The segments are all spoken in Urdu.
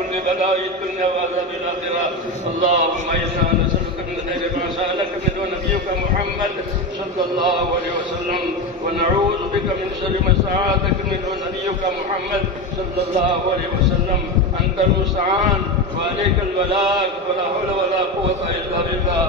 كل بلاء الدنيا وعذاب الآخرة. اللهم إنا نسألك من خير ما سألك منه نبيك محمد صلى الله عليه وسلم. ونعوذ بك من شر ما استعاذك منه نبيك محمد صلى الله عليه وسلم. أنت المستعان وعليك البلاغ ولا حول ولا قوة إلا بالله.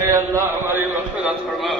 اے اللہ ہماری مغفرت فرما.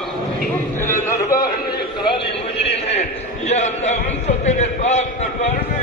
تیرے دربار میں اقراری مجرم ہیں. یا اللہ ہم دربار میں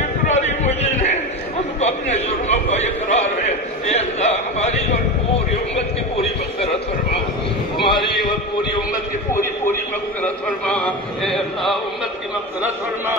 فرما، اے اللہ، امت کی مغفرت فرما۔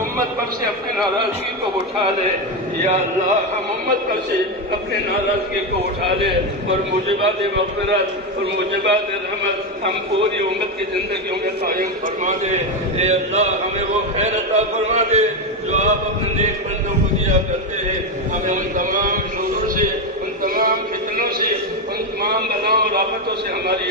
امت پر سے اپنی ناراضگی کو اٹھا لے۔ یا اللہ، ہم امت پر سے اپنے ناراضگی کو اٹھا لے۔ اور موجبات مغفرت اور موجبات رحمت ہم پوری امت کی زندگیوں میں قائم فرما دے۔ اے اللہ، ہمیں وہ خیر عطا فرما دے جو آپ اپنے نیک بندوں کو دیا کرتے ہیں۔ ہمیں ان تمام شوروں سے، ان تمام فتنوں سے، ان تمام بلاؤں اور آفتوں سے ہماری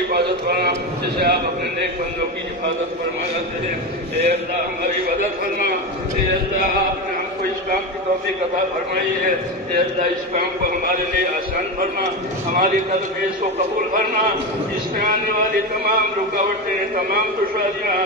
حفاظت فرما۔ جیسے آپ حفاظت فرما اے اللہ ہماری مدد فرما، اے اللہ آپ نے ہم کو اس کام کی توفیق عطا فرمائی ہے، اے اللہ اس کام کو ہمارے لیے آسان فرما، ہماری تدبیر کو قبول فرما، اس میں آنے والی تمام رکاوٹیں، تمام دشواریاں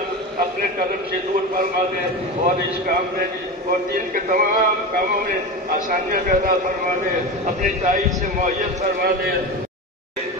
اپنے قدم سے دور فرما دے اور اس کام میں اور دین کے تمام کاموں میں آسانیاں پیدا فرما دے، اپنی تائید سے معیت فرما دے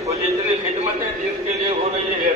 وہ جتنی خدمتیں دین کے لیے ہو رہی ہے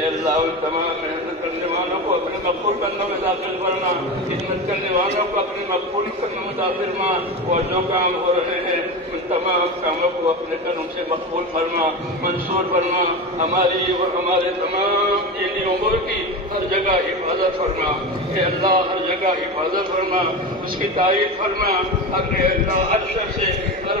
اللہ ان تمام محنت کرنے والوں کو اپنے مقبول کرنے میں داخل کرنا خدمت کرنے والوں کو اپنے مقبول کرنے میں داخل فرما۔ اور جو کام ہو رہے ہیں، ان تمام کاموں کو اپنے کرم سے مقبول فرما، منصور فرما۔ ہماری اور ہمارے تمام دینی عمر کی ہر جگہ حفاظت فرما۔ اے اللہ ہر جگہ حفاظت فرما، اس کی تعریف فرما۔ ہر اللہ ہر شر سے، ہر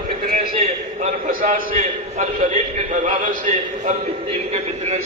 فتنے سے، ہر فساد سے، ہر شریف کے غرارت سے، ہر دین کے فتنے سے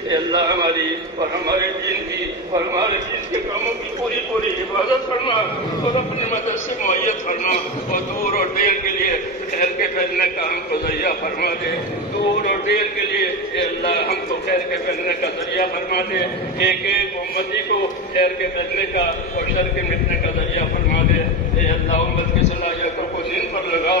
اے اللہ ہماری اور ہمارے دین کی اور ہمارے دین کے کاموں کی پوری پوری حفاظت فرما اور اپنی مدد سے معیت فرما اور دور اور دیر کے لیے خیر کے پھیلنے کا ہم کو ذریعہ فرما دے۔ دور اور دیر کے لیے اے اللہ ہم کو خیر کے پھیلنے کا ذریعہ فرما دے۔ ایک ایک امتی کو خیر کے پھیلنے کا اور شر کے مٹنے کا ذریعہ فرما دے۔ اے اللہ امت کی صلاحیتوں کو دین پر لگا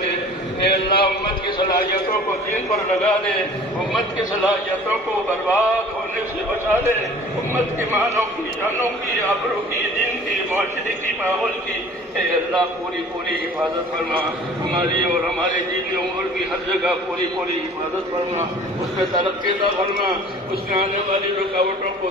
دے۔ اے اللہ امت کی صلاحیتوں کو دین پر لگا دے۔ امت کی صلاحیتوں کو برباد ہونے سے بچا دے امت کے مانوں کی جانوں کی آبروں کی، دین کی، معاشرے کی، ماحول کی۔ اے اللہ، پوری پوری حفاظت فرما۔ ہماری اور ہمارے دینی عمر کی ہر جگہ پوری پوری حفاظت فرما۔ اس میں ترقی کا فرما۔ اس میں آنے والی رکاوٹوں کو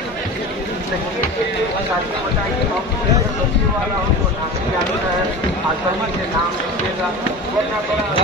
دی په کورن کې سره کته دې ټیمپو سره نمبر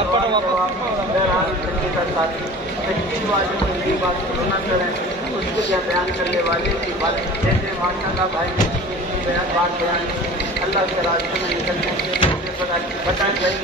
ټینګه تا هلکه کیسه کړی بیان کرنے والے کی بات جیسے ماشاء اللہ بھائی بیان بات بیان اللہ کے راستے میں نکلنے کے لیے پتا گئی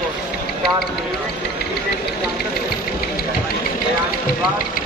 چار مہینے بیان کے بعد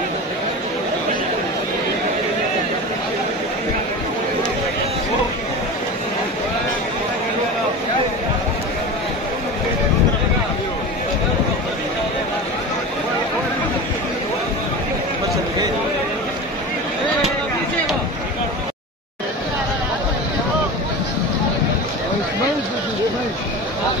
Thank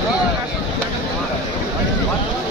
you.